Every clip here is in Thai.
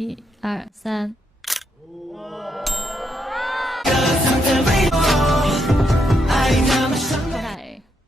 一二三。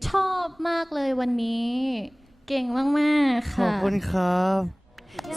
ชอบมากเลยวันนี้ เก่งมากๆ ขอบ ค่ะ คุณครับ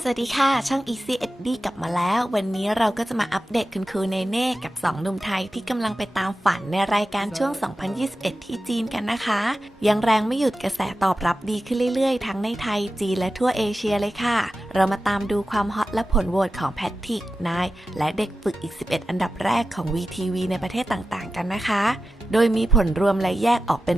สวัสดีค่ะ ช่อง Easy e d d กลับมาแล้ว วันนี้เราก็จะมาอัปเดตคุณครูเนเน่กับ 2 หนุ่มไทยที่กำลังไปตามฝันในรายการช่วง 2021 ที่จีนกันนะคะ ยังแรงไม่หยุดกระแสตอบรับดีขึ้นเรื่อยๆ ทั้งในไทยจีนและทั่วเอเชียเลยค่ะ เรามาตามดูความฮอตและผลโหวตของแพทริกนายและเด็กฝึกอีก 11 อันดับแรกของ VTV ในประเทศต่างๆ กันนะคะ โดยมีผลรวมและแยกออกเป็น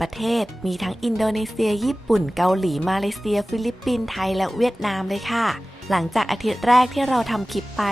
ประเทศ มีทั้งอินโดนีเซีย ญี่ปุ่น เกาหลี มาเลเซีย ฟิลิปปินส์ ไทย และเวียดนามเลยค่ะ หลังจากอาทิตย์แรกที่เราทำคลิปไป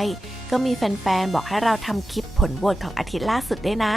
ก็มีแฟนๆ บอกให้เราทำคลิปผลโหวตของอาทิตย์ล่าสุดด้วยนะ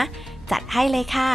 จัดให้เลยค่ะ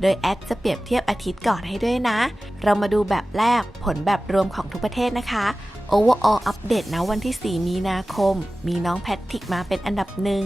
โดยแอดจะเปรียบเทียบอาทิตย์ก่อนให้ด้วยนะ เรามาดูแบบแรกผลแบบรวมของทุกประเทศนะคะ Overall Update นะวันที่ 4 มีนาคม มีน้องแพทริกมาเป็นอันดับหนึ่ง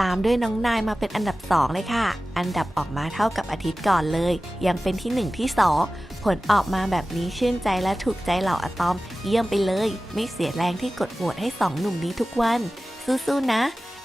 ตามด้วยน้องนายมาเป็นอันดับ 2 เลยค่ะ อันดับออกมาเท่ากับอาทิตย์ก่อนเลย ยังเป็นที่ 1 ที่ 2 ผลออกมาแบบนี้ชื่นใจและถูกใจเหล่าอะตอม เยี่ยมไปเลย ไม่เสียแรงที่กดโหวตให้ 2 หนุ่มนี้ทุกวัน สู้ๆนะ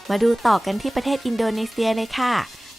มาดูต่อกันที่ประเทศอินโดนีเซียเลยค่ะ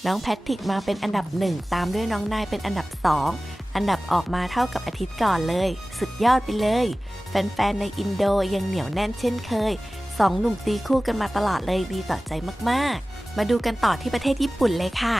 น้องแพทริกมาเป็นอันดับ 1 ตามด้วยน้องนายเป็นอันดับ 2 อันดับออกมาเท่ากับอาทิตย์ก่อนเลย สุดยอดไปเลย แฟนๆ ในอินโดยังเหนียวแน่นเช่นเคยสองหนุ่มตีคู่กันมาตลอดเลยดีต่อใจมากๆ มาดูกันต่อที่ประเทศญี่ปุ่นเลยค่ะ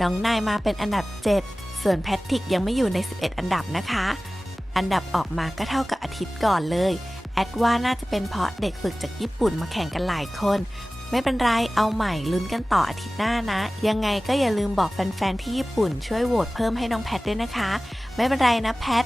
น้องนายมาเป็นอันดับ 7 ส่วนแพทริกยังไม่อยู่ใน 11 อันดับนะคะ อันดับออกมาก็เท่ากับอาทิตย์ก่อนเลยแอดว่าน่าจะเป็นเพราะเด็กฝึกจากญี่ปุ่นมาแข่งกันหลายคน ไม่เป็นไร เอาใหม่ลุ้นกันต่ออาทิตย์หน้านะ ยังไงก็อย่าลืมบอกแฟนๆที่ญี่ปุ่นช่วยโหวตเพิ่มให้น้องแพทด้วยนะคะ ไม่เป็นไรนะแพท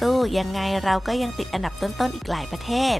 สู้ๆยังไงเราก็ยังติดอันดับต้นๆอีกหลายประเทศ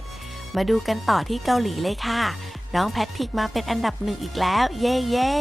มาดูกันต่อที่เกาหลีเลยค่ะ น้องแพทริกมาเป็นอันดับหนึ่งอีกแล้ว เย้เย้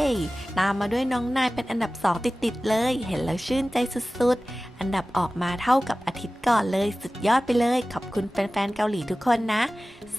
ตามมาด้วยน้องนายเป็นอันดับสองติดๆเลย เห็นแล้วชื่นใจสุดๆ อันดับออกมาเท่ากับอาทิตย์ก่อนเลยสุดยอดไปเลย ขอบคุณแฟนๆเกาหลีทุกคนนะ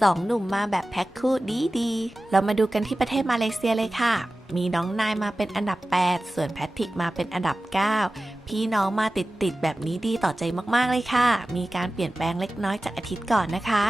สองหนุ่มมาแบบแพ็คคู่ดีๆ เรามาดูกันที่ประเทศมาเลเซียเลยค่ะ มีน้องนายมาเป็นอันดับ 8 ส่วนแพทริกมาเป็นอันดับ 9 พี่น้องมาติดติดแบบนี้ดีต่อใจมากๆเลยค่ะ มีการเปลี่ยนแปลงเล็กน้อยจากอาทิตย์ก่อนนะคะ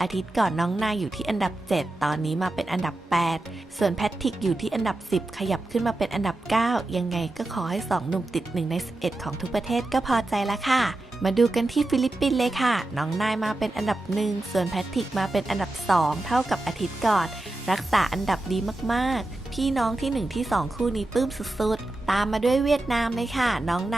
อาทิตย์ก่อนน้องนายอยู่ที่อันดับ 7 ตอนนี้มาเป็นอันดับ 8 ส่วนแพทริกอยู่ที่อันดับ 10 ขยับขึ้นมาเป็นอันดับ 9 ยังไงก็ขอให้ 2 หนุ่มติด 1 ใน 11 ของทุกประเทศก็พอใจละค่ะมาดูกันที่ฟิลิปปินส์เลยค่ะ น้องนายมาเป็นอันดับหนึ่ง ส่วนแพทริกมาเป็นอันดับ 2 เท่ากับอาทิตย์ก่อน รักษาอันดับดีมากๆ พี่น้องที่ 1 ที่ 2 คู่นี้ปลื้มสุดๆ ตามมาด้วยเวียดนามเลยค่ะ น้องน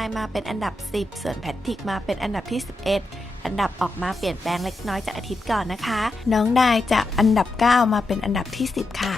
ายมาเป็นอันดับ 10 ส่วนแพทริกมาเป็นอันดับที่ 11อันดับออกมาเปลี่ยนแปลงเล็กน้อยจากอาทิตย์ก่อนนะคะ น้องนายจากอันดับ 9 มาเป็นอันดับที่ 10 ค่ะ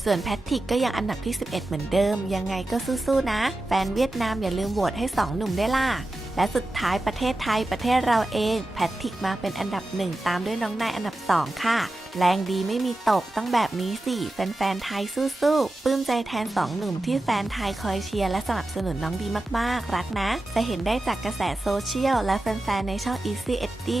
ส่วนแพทริกก็ยังอันดับที่ 11 เหมือนเดิม ยังไงก็สู้ๆนะ แฟนเวียดนามอย่าลืมโหวตให้ 2 หนุ่มได้ล่ะ และสุดท้ายประเทศไทยประเทศเราเอง แพทริกมาเป็นอันดับหนึ่งตามด้วยน้องนายอันดับ 2 ค่ะ แรงดีไม่มีตกต้องแบบนี้สิ แฟนๆไทยสู้ๆปลื้มใจแทน2หนุ่มที่แฟนไทยคอยเชียร์และสนับสนุนน้องดีมากๆ รักนะ จะเห็นได้จากกระแสโซเชียลและแฟนๆในช่อง Easy e d d y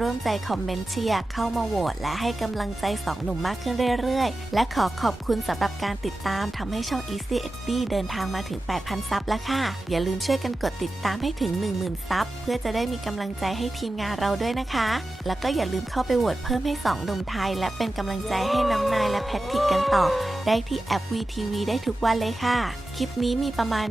ร่วมใจคอมเมนต์เชียร์เข้ามาโหวตและให้กำลังใจ2หนุ่มมากขึ้นเรื่อยๆ และขอขอบคุณสำหรับการติดตามทำให้ช่อง Easy e d d y เดินทางมาถึง 8,000 ซับแล้วค่ะ อย่าลืมช่วยกันกดติดตามให้ถึง 10,000 ซับเพื่อจะได้มีกำลังใจให้ทีมงานเราด้วยนะคะ แล้วก็อย่าลืมเข้าไปโหวตเพิ่มให้2หนุ่มไทยและเป็นกำลังใจให้น้องนายและแพทริกกันต่อ ได้ที่แอป VTV ได้ทุกวันเลยค่ะ คลิปนี้มีประมาณ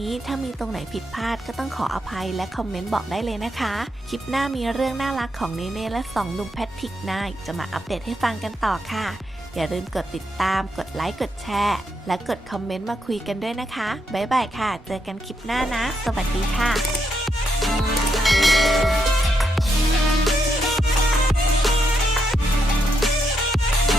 นี้ถ้ามีตรงไหนผิดพลาดก็ต้องขออภัยและคอมเมนต์บอกได้เลยนะคะ คลิปหน้ามีเรื่องน่ารักของเนเน่และ2หนุ่มแพทริกนายจะมาอัปเดตให้ฟังกันต่อค่ะ อย่าลืมกดติดตาม กดไลค์ กดแชร์ และกดคอมเมนต์มาคุยกันด้วยนะคะบ๊ายบายค่ะ เจอกันคลิปหน้านะ สวัสดีค่ะ